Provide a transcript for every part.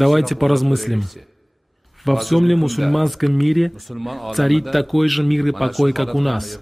Давайте поразмыслим. Во всем ли мусульманском мире царит такой же мир и покой, как у нас?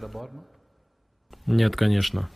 Нет, конечно.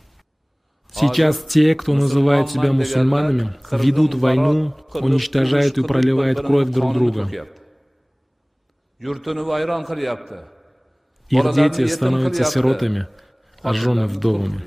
Сейчас те, кто называет себя мусульманами, ведут войну, уничтожают и проливают кровь друг друга. Их дети становятся сиротами, а жены вдовами.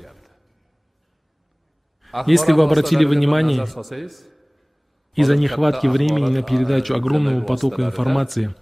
Если вы обратили внимание, из-за нехватки времени на передачу огромного потока информации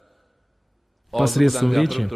посредством речи,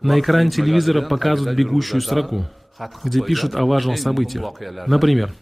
на экране телевизора показывают бегущую строку, где пишут о важном событии. Например,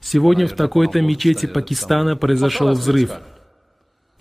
«Сегодня в такой-то мечети Пакистана произошел взрыв.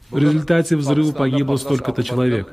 В результате взрыва погибло столько-то человек».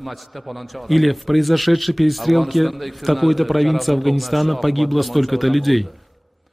Или «В произошедшей перестрелке в такой-то провинции Афганистана погибло столько-то людей».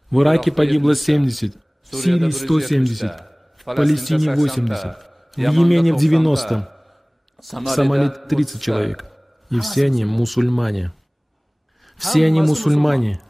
В Ираке погибло 70, в Сирии 170, в Палестине 80, в Йемене в 90, в Сомали 30 человек. И все они мусульмане. Все они мусульмане.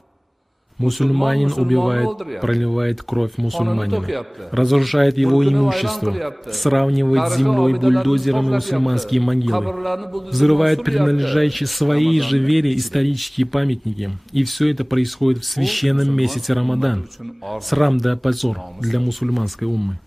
Мусульманин убивает, проливает кровь мусульманина, разрушает его имущество, сравнивает с землей бульдозером и мусульманские могилы, взрывает принадлежащие своей же вере исторические памятники. И все это происходит в священном месяце Рамадан. Срам да позор для мусульманской уммы.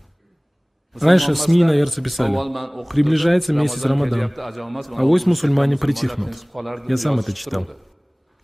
Раньше СМИ, наверное, писали, приближается месяц Рамадан, а вось мусульмане притихнут. Я сам это читал.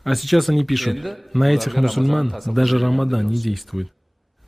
А сейчас они пишут, на этих мусульман даже Рамадан не действует.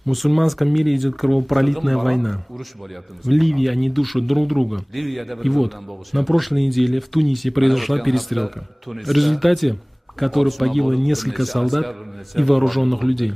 В мусульманском мире идет кровопролитная война. В Ливии они душат друг друга. И вот, на прошлой неделе в Тунисе произошла перестрелка, в результате которой погибло несколько солдат и вооруженных людей.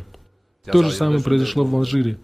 То же самое произошло в Алжире,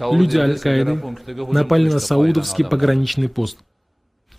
Люди Аль-Каиды напали на саудовский пограничный пост,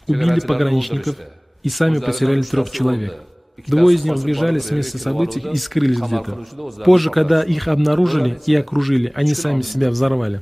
убили пограничников и сами потеряли трех человек. Двое из них сбежали с места событий и скрылись где-то. Позже, когда их обнаружили и окружили, они сами себя взорвали.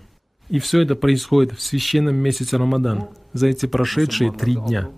И все это происходит в священном месяце Рамадан, за эти прошедшие три дня.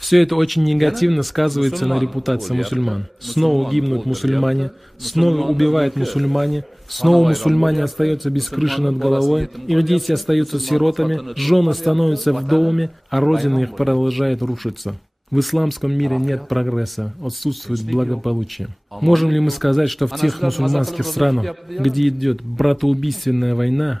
Все это очень негативно сказывается на репутации мусульман. Снова гибнут мусульмане, снова убивают мусульмане, снова мусульмане остаются без крыши над головой, их дети остаются сиротами, жены становятся вдовами, а родина их продолжает рушиться. В исламском мире нет прогресса, отсутствует благополучие. Можем ли мы сказать, что в тех мусульманских странах, где идет братоубийственная война,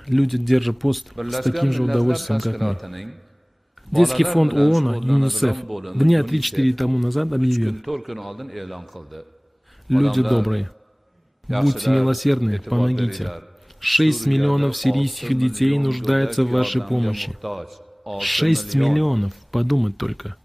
люди держат пост с таким же удовольствием, как мы? Детский фонд ООН, ЮНИСЕФ, дня 3-4 тому назад объявил, «Люди добрые, будьте милосердны, помогите. 6 миллионов сирийских детей нуждаются в вашей помощи. 6 миллионов, подумать только.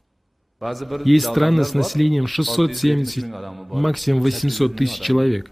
Есть страны с населением 670, максимум 800 тысяч человек.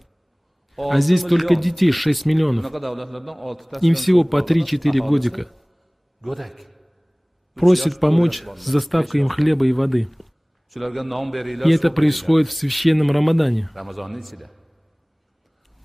А здесь только детей 6 миллионов. Им всего по 3-4 годика просит помочь с доставкой им хлеба и воды. И это происходит в священном Рамадане.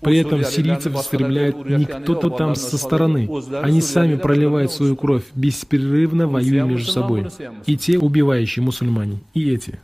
При этом сирийцев истребляет не кто-то там со стороны. Они сами проливают свою кровь, беспрерывно воюя между собой. И те, убивающие мусульмане, и эти.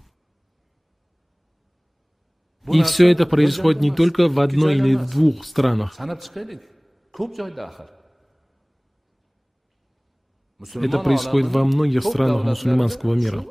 И все это происходит не только в одной или в двух странах. Это происходит во многих странах мусульманского мира,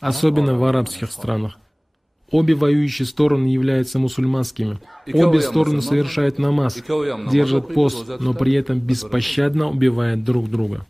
особенно в арабских странах. Обе воюющие стороны являются мусульманскими. Обе стороны совершают намаз, держат пост, но при этом беспощадно убивают друг друга.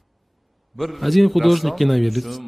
Один художник-киноведец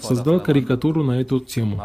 создал карикатуру на эту тему.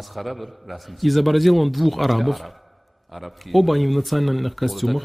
Изобразил он двух арабов, Оба они в национальных костюмах,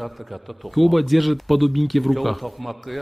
и оба держат по дубинке в руках.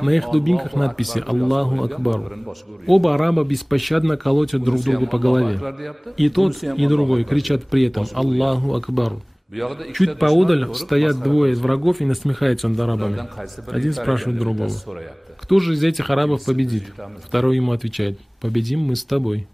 На их дубинках надписи «Аллаху Акбар». Оба араба беспощадно колотят друг друга по голове. И тот, и другой кричат при этом «Аллаху Акбар». Чуть поодаль стоят двое врагов и насмехаются над арабами. Один спрашивает другого, «Кто же из этих арабов победит?» Второй ему отвечает, «Победим мы с тобой».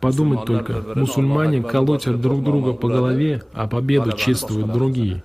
Подумать только, мусульмане колотят друг друга по голове, а победу чествуют другие.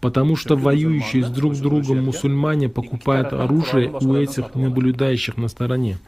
Потому что воюющие с друг другом мусульмане покупают оружие у этих наблюдающих на стороне.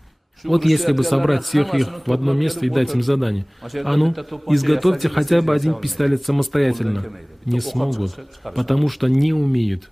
Вот если бы собрать всех их в одно место и дать им задание. А ну, изготовьте хотя бы один пистолет самостоятельно. Не смогут, потому что не умеют.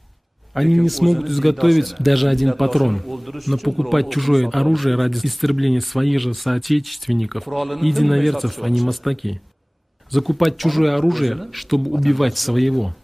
Они не смогут изготовить даже один патрон, но покупать чужое оружие ради истребления своих же соотечественников, единоверцев, а не мастаки. Закупать чужое оружие, чтобы убивать своего.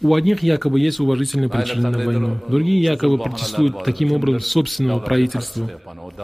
У одних якобы есть уважительные причины на войну, другие якобы протестуют таким образом собственного правительства.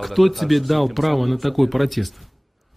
Кто тебе дал право на такой протест?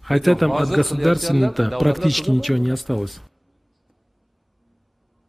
Хотя там от государственного-то практически ничего не осталось.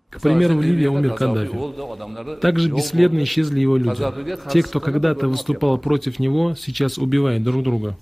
К примеру, в Ливии умер Каддафи. Также бесследно исчезли его люди. Те, кто когда-то выступал против него, сейчас убивают друг друга.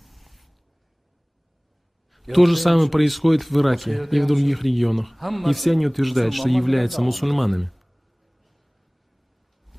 То же самое происходит в Ираке и в других регионах. И все они утверждают, что являются мусульманами.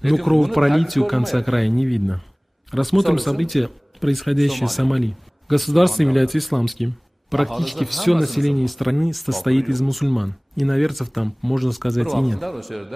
Но кровопролитию конца края не видно. Рассмотрим события, происходящие в Сомали. Государство является исламским. Практически все население страны состоит из мусульман. Иноверцев там, можно сказать, и нет.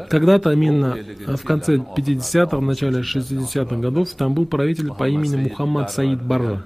Когда-то, именно в конце 50-х, в начале 60-х годов, там был правитель по имени Мухаммад Саид Барра.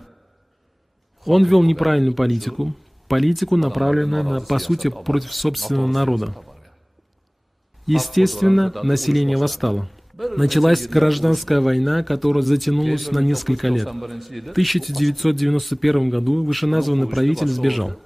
Он вел неправильную политику, политику, направленную, на, по сути, против собственного народа. Естественно, население восстало. Началась гражданская война, которая затянулась на несколько лет. В 1991 году вышеназванный правитель сбежал.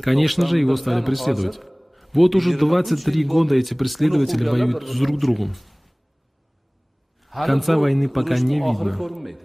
Конечно же, его стали преследовать. Вот уже 23 года эти преследователи воюют с друг другом. Конца войны пока не видно.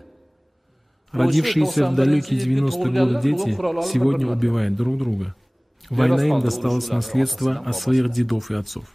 Родившиеся в далекие 90-е годы дети сегодня убивают друг друга. Война им досталась наследство от своих дедов и отцов.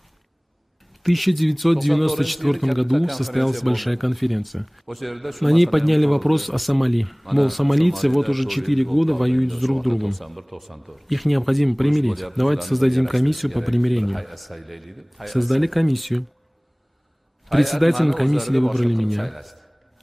В 1994 году состоялась большая конференция. На ней подняли вопрос о Сомали. Мол, сомалийцы вот уже 4 года воюют с друг другом. Их необходимо примирить. Давайте создадим комиссию по примирению. Создали комиссию. Председателем комиссии выбрали меня.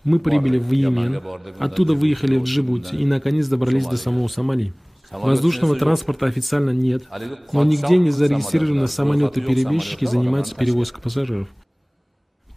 Мы прибыли в Йемен, оттуда выехали в Джибути и наконец добрались до самого Сомали. Воздушного транспорта официально нет, но нигде не зарегистрированы самолеты-перевозчики, занимаются перевозкой пассажиров.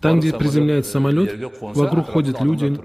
Там, где приземляется самолет, вокруг ходят люди,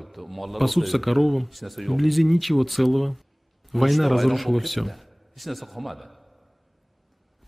пасутся коровы, вблизи ничего целого. Война разрушила все.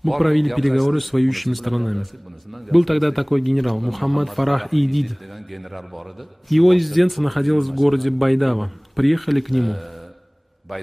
Мы провели переговоры с воюющими сторонами. Был тогда такой генерал, Мухаммад Фарах Идид. Его резиденция находилась в городе Байдава. Приехали к нему.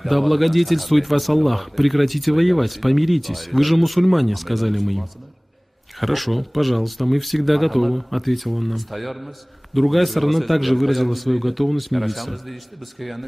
«Да благодетельствует вас Аллах, прекратите воевать, помиритесь, вы же мусульмане», — сказали мы им. «Хорошо, пожалуйста, мы всегда готовы», — ответил он нам. Другая сторона также выразила свою готовность мириться.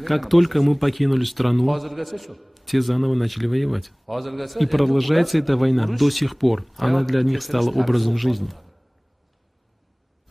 Как только мы покинули страну, те заново начали воевать. И продолжается эта война до сих пор. Она для них стала образом жизни.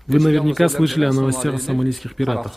Вы наверняка слышали о новостях о сомалийских пиратах.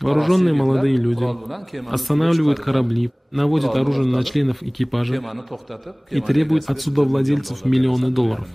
Вооруженные молодые люди останавливают корабли, наводят оружие на членов экипажа и требуют от судовладельцев миллионы долларов.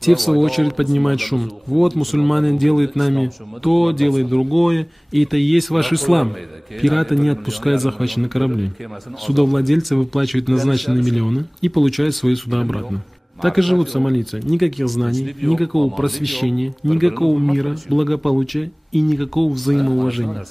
Те, в свою очередь, поднимают шум. Вот, мусульмане делают нами то, делают другое, и это и есть ваш ислам. Пираты не отпускают захваченные корабли. Судовладельцы выплачивают назначенные миллионы и получают свои суда обратно. Так и живут сомалийцы. Никаких знаний, никакого просвещения, никакого мира, благополучия и никакого взаимоуважения.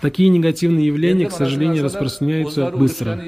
Такие негативные явления, к сожалению, распространяются быстро.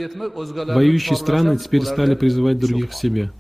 Воюющие страны теперь стали призывать других к себе.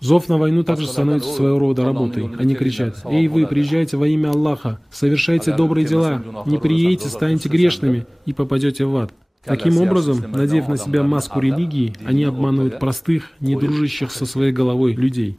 Зов на войну также становится своего рода работой. Они кричат, «Эй, вы, приезжайте во имя Аллаха, совершайте добрые дела, не приедете, станете грешными и попадете в ад». Таким образом, надев на себя маску религии, они обманывают простых, не дружащих со своей головой людей.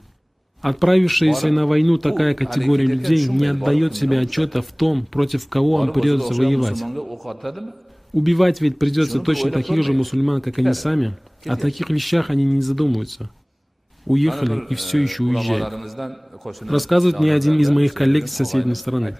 Отправившаяся на войну такая категория людей не отдает себе отчета в том, против кого им придется воевать. Убивать ведь придется точно таких же мусульман, как они сами. О таких вещах они не задумываются уехали и все еще уезжают. Рассказывает мне один из моих коллег с соседней стороны.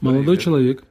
Молодой человек,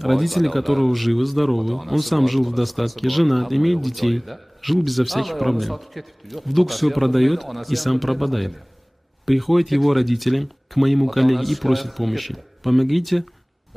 родители которого живы, здоровы, он сам жил в достатке, женат, имеет детей, жил безо всяких проблем. Вдруг все продает и сам пропадает. Приходят его родители к моему коллеге и просят помощи. «Помогите,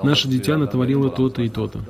наше дитя натворило то-то и то-то».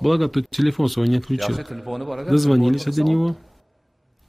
Благо, тот телефон свой не отключил. Дозвонились до него.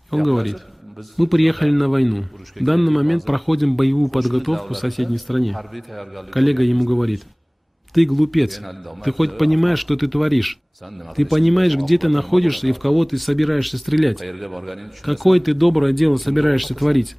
Он говорит, мы приехали на войну. В данный момент проходим боевую подготовку в соседней стране. Коллега ему говорит, ты глупец. Ты хоть понимаешь, что ты творишь? Ты понимаешь, где ты находишься и в кого ты собираешься стрелять? Какое ты доброе дело собираешься творить?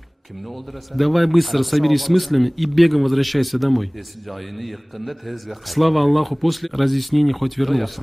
Давай быстро соберись с мыслями и бегом возвращайся домой. Слава Аллаху, после разъяснений хоть вернулся.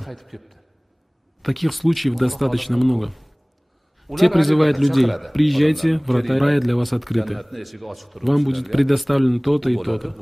Таких случаев достаточно много. Те призывают людей, приезжайте, врата рая для вас открыты. Вам будет предоставлено то-то и то-то.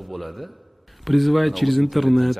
Призывают через интернет,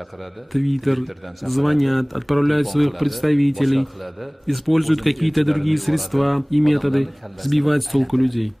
твиттер, звонят, отправляют своих представителей, используют какие-то другие средства и методы, сбивать с толку людей.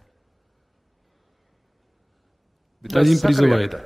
Один призывает,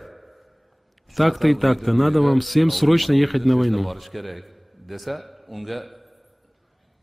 так-то и так-то, надо вам всем срочно ехать на войну.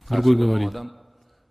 Другой говорит,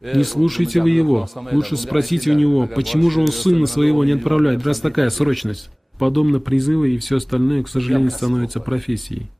не слушайте вы его. Лучше спросите у него, почему же он сына своего не отправляет, раз такая срочность. Подобно призывы и все остальное, к сожалению, становится профессией.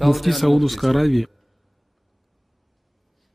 Муфти Саудовской Аравии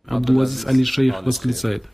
Абдулазиз Али Шейх восклицает.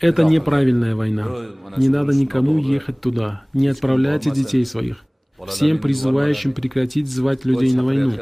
Это неправильная война. Не надо никому ехать туда. Не отправляйте детей своих. Всем призывающим прекратить звать людей на войну.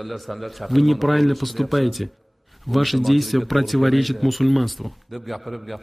Вы неправильно поступаете. Ваши действия противоречат мусульманству.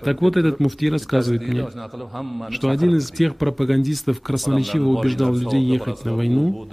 Так вот, этот муфти рассказывает мне, что один из тех пропагандистов красноречиво убеждал людей ехать на войну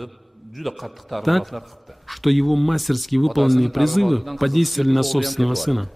так, что его мастерски выполненные призывы подействовали на собственного сына.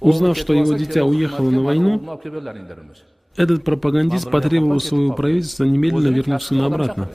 Узнав, что его дитя уехало на войну, этот пропагандист потребовал своего правительства немедленно вернуть сына обратно.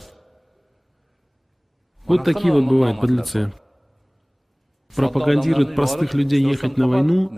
Вот такие вот бывают подлецы пропагандируют простых людей ехать на войну,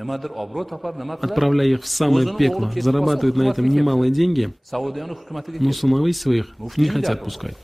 отправляя их в самое пекло, зарабатывают на этом немалые деньги, но сыновей своих не хотят пускать.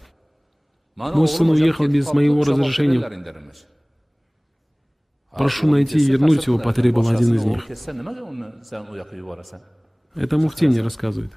Мой сын уехал без моего разрешения. Прошу найти и вернуть его, потребовал один из них. Это Муфти мне рассказывает.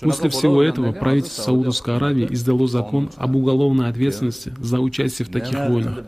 После всего этого правительство Саудовской Аравии издало закон об уголовной ответственности за участие в таких войнах.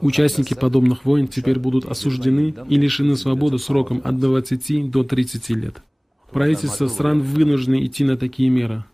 Участники подобных войн теперь будут осуждены и лишены свободы сроком от 20 до 30 лет. Правительства стран вынуждены идти на такие меры.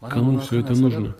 Кому все это нужно?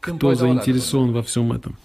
Кто заинтересован во всем этом?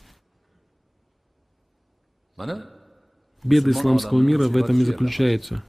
Беды исламского мира в этом и заключаются.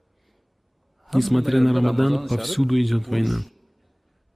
Несмотря на Рамадан, повсюду идет война.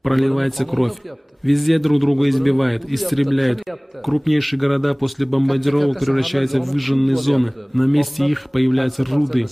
Проливается кровь. Везде друг друга избивают, истребляют. Крупнейшие города после бомбардировок превращаются в выжженные зоны. На месте их появляются руды,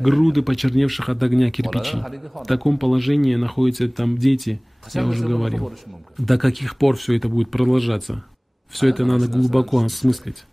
груды почерневших от огня кирпичей. В таком положении находятся там дети, я уже говорил. До каких пор все это будет продолжаться? Все это надо глубоко осмыслить.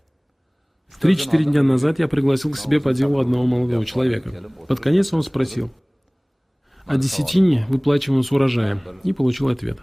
Три-четыре дня назад я пригласил к себе по делу одного молодого человека. Под конец он спросил, о десятине, выплачиваемом с урожая, и получил ответ.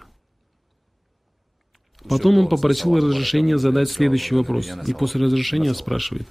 Потом он попросил разрешения задать следующий вопрос, и после разрешения спрашивает,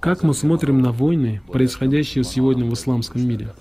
как мы смотрим на войны, происходящие сегодня в исламском мире?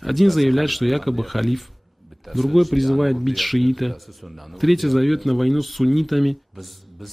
Один заявляет, что якобы халиф, другой призывает бить шиита, третий зовет на войну с суннитами.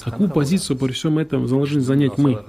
Какую позицию при всем этом должны занять мы?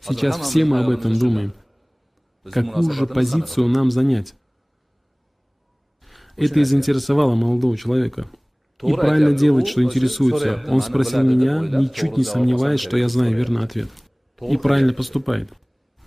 Сейчас все мы об этом думаем. Какую же позицию нам занять? Это и заинтересовало молодого человека. И правильно делает, что интересуется. Он спросил меня, ничуть не сомневаясь, что я знаю верный ответ. И правильно поступает.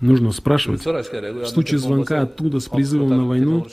Нужно спрашивать. В случае звонка оттуда с призывом на войну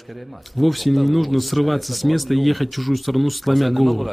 вовсе не нужно срываться с места и ехать в чужую страну, сломя голову.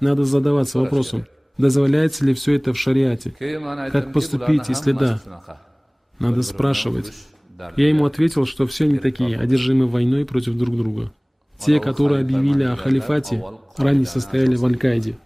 Надо задаваться вопросом, дозволяется ли все это в шариате? Как поступить, если да? Надо спрашивать. Я ему ответил, что все они такие, одержимы войной против друг друга. Те, которые объявили о халифате, ранее состояли в Аль-Каиде.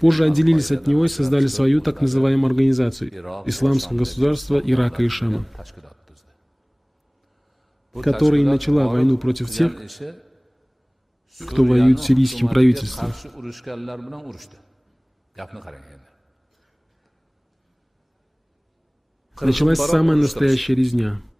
Позже отделились от него и создали свою так называемую организацию – Исламское государство Ирака и Шама, которая и начала войну против тех, кто воюет с сирийским правительством. Началась самая настоящая резня –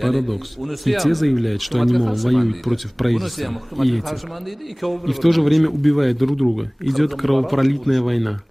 Парадокс. И те заявляют, что они, мол, воюют против правительства, и эти. И в то же время убивают друг друга. Идет кровопролитная война.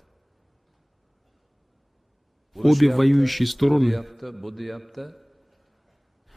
Обе воюющие стороны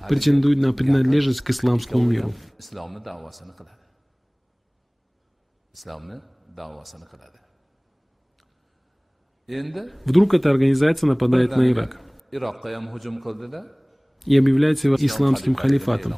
претендуют на принадлежность к исламскому миру. Вдруг эта организация нападает на Ирак. И объявляет себя исламским халифатом.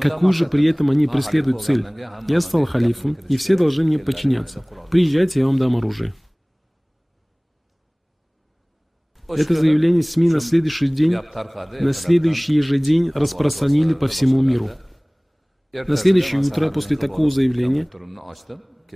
Какую же при этом они преследуют цель? Я стал халифом, и все должны мне подчиняться. Приезжайте, я вам дам оружие. Это заявление СМИ на следующий день, на следующий же день распространили по всему миру. На следующее утро после такого заявления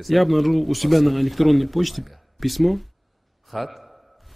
я обнаружил у себя на электронной почте письмо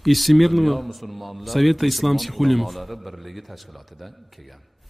из Всемирного Совета Исламских Улемов.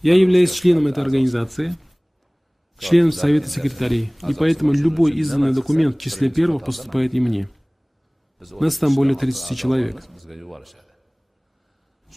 Я являюсь членом этой организации, членом Совета секретарей, и поэтому любой изданный документ в числе первых поступает и мне. Нас там более 30 человек.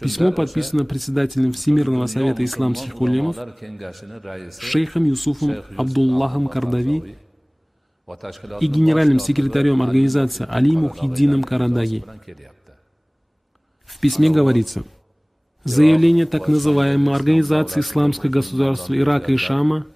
Письмо подписано председателем Всемирного Совета Исламских Улемов, шейхом Юсуфом Абдуллахом Кардави и генеральным секретарем организации Али Мухиддином Карадаги. В письме говорится, заявление так называемой Организации Исламского государства Ирака и Шама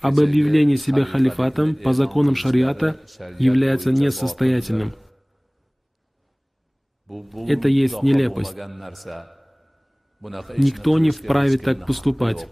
об объявлении себя халифатом по законам шариата является несостоятельным. Это есть нелепость. Никто не вправе так поступать.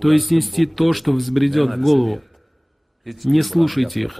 То есть нести то, что взбредет в голову. Не слушайте их.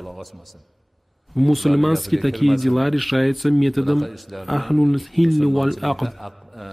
В мусульманстве такие дела решаются методом ахнуль валь акд.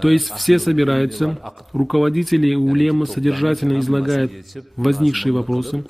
То есть все собираются, руководители и улема содержательно излагают возникшие вопросы,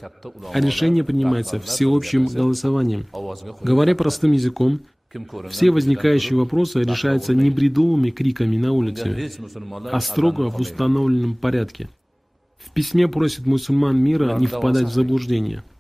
а решение принимается всеобщим голосованием. Говоря простым языком, все возникающие вопросы решаются не бредовыми криками на улице, а строго в установленном порядке. В письме просит мусульман мира не впадать в заблуждение –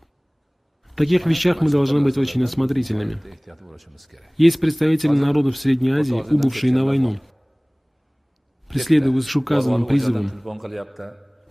в таких вещах мы должны быть очень осмотрительными. Есть представители народов Средней Азии, убывшие на войну, преследуя вышеуказанным призывом.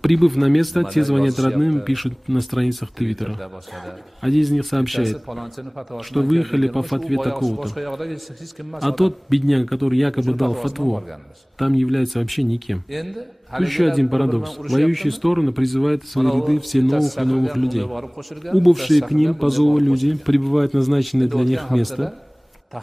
Прибыв на место, те звонят родным пишут на страницах Твиттера. Один из них сообщает, что выехали по фатве такого-то. А тот бедняк, который якобы дал фатву, там является вообще никем. Еще один парадокс. Воюющие стороны призывают в свои ряды все новых и новых людей. Убывшие к ним по зову люди прибывают назначенное для них место,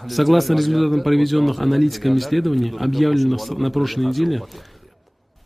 Согласно результатам проведенных аналитиками исследований, объявленных на прошлой неделе,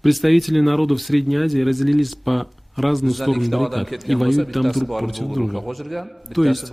Представители народов Средней Азии разделились по разные стороны баррикад и воюют там друг против друга. То есть,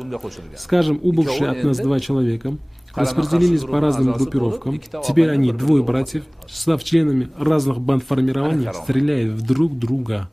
скажем, убывшие от нас два человека распределились по разным группировкам. Теперь они, двое братьев, став членами разных бандформирований, стреляют в друг друга.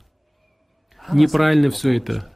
Неправильно все это.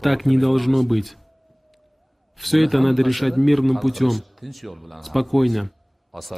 Так не должно быть. Все это надо решать мирным путем, спокойно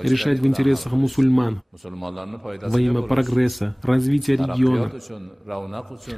решать в интересах мусульман, во имя прогресса, развития региона,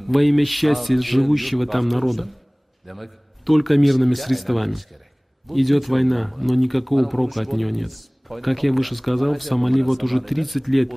во имя счастья живущего там народа, только мирными средствами. Идет война, но никакого прока от нее нет. Как я выше сказал, в Сомали вот уже 30 лет,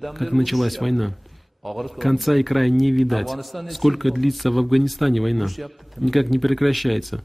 как началась война. Конца и края не видать. Сколько длится в Афганистане война? Никак не прекращается.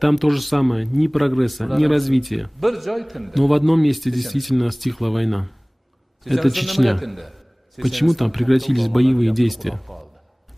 Там то же самое. Ни прогресса, ни развития. Но в одном месте действительно стихла война. Это Чечня. Почему там прекратились боевые действия?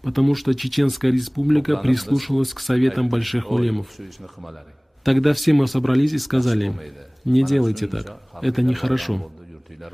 Потому что Чеченская республика прислушалась к советам больших улемов. Тогда все мы собрались и сказали им, не делайте так, это нехорошо.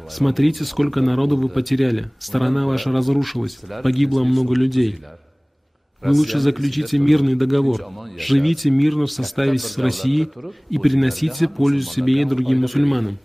Смотрите, сколько народу вы потеряли. Страна ваша разрушилась. Погибло много людей. Вы лучше заключите мирный договор. Живите мирно в составе с Россией и приносите пользу себе и другим мусульманам.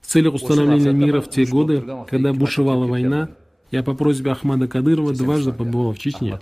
В целях установления мира в те годы, когда бушевала война, я по просьбе Ахмада Кадырова дважды побывал в Чечне.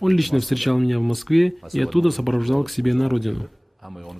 Он лично встречал меня в Москве и оттуда сопровождал к себе на родину.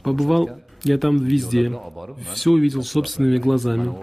Побывал я там везде, все увидел собственными глазами,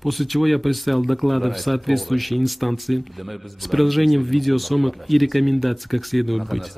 после чего я представил доклады в соответствующие инстанции с приложением видеосъемок и рекомендаций, как следует быть.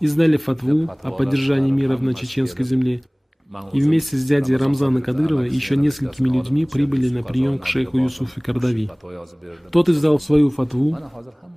Издали фатву о поддержании мира на чеченской земле. И вместе с дядей Рамзана Кадырова и еще несколькими людьми прибыли на прием к шейху Юсуфу Кардави. Тот издал свою фатву,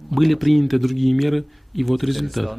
были приняты другие меры, и вот результат.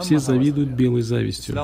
Все завидуют белой завистью.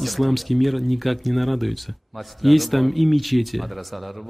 Исламский мир никак не нарадуется. Есть там и мечети,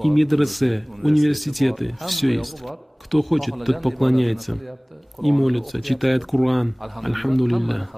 и медресе, университеты, все есть. Кто хочет, тот поклоняется и молится, читает Коран, альхамдулилля.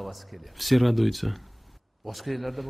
Все радуются.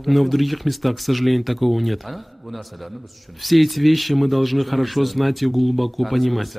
Но в других местах, к сожалению, такого нет. Все эти вещи мы должны хорошо знать и глубоко понимать.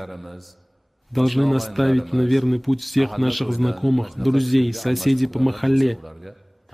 Должны наставить на верный путь всех наших знакомых, друзей, соседей по махалле,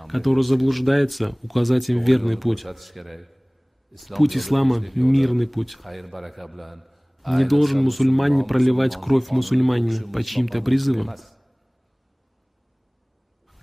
которые заблуждаются, указать им верный путь. Путь ислама — мирный путь. Не должен мусульманин проливать кровь мусульманина по чьим-то призывам.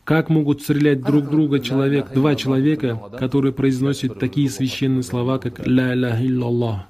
Как могут стрелять друг друга человек, два человека, которые произносят такие священные слова, как «Ля ля иллаллах»?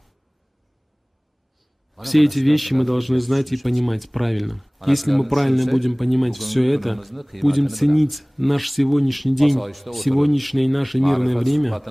Все эти вещи мы должны знать и понимать правильно. Если мы правильно будем понимать все это, будем ценить наш сегодняшний день, сегодняшнее наше мирное время,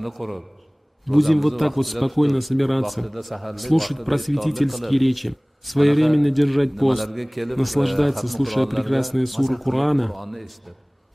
будем вот так вот спокойно собираться, слушать просветительские речи, своевременно держать пост, наслаждаться, слушая прекрасные суры Корана.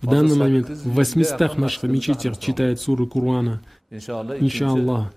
В данный момент в 800 наших мечетях читают суры Корана. Иншаллах,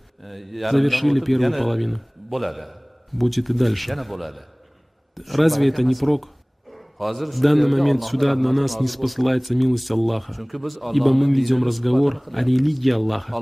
завершили первую половину будет и дальше. Разве это не прок? В данный момент сюда на нас не спосылается милость Аллаха, ибо мы ведем разговор о религии Аллаха,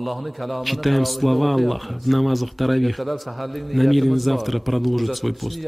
читаем слова Аллаха в намазах Таравих, намерены завтра продолжить свой пост.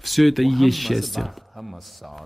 Все это и есть счастье.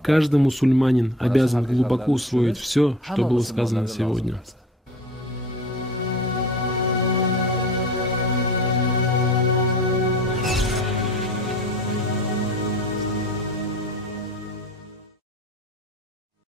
Каждый мусульманин обязан глубоко усвоить все, что было сказано сегодня.